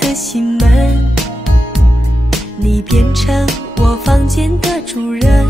的心门你变成我房间的主人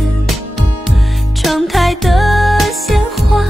窗台的鲜花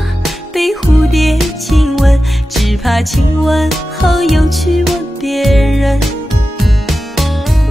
被蝴蝶亲吻只怕亲吻后又去吻别人。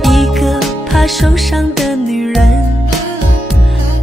一个怕受伤的女人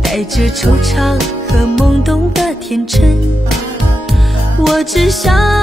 带着惆怅和懵懂的天真我只想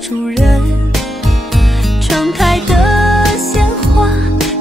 主人窗台的鲜花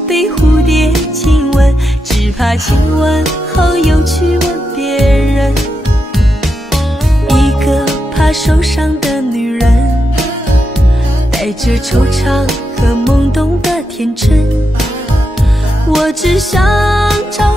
被蝴蝶亲吻只怕亲吻后又去吻别人。一个怕受伤的女人带着惆怅和懵懂的天真。我只想找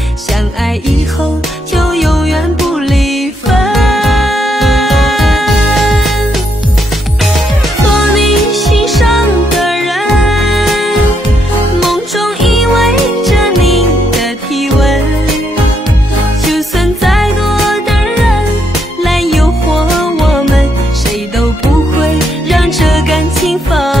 清风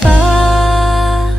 把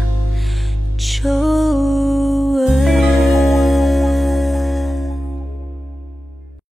愁。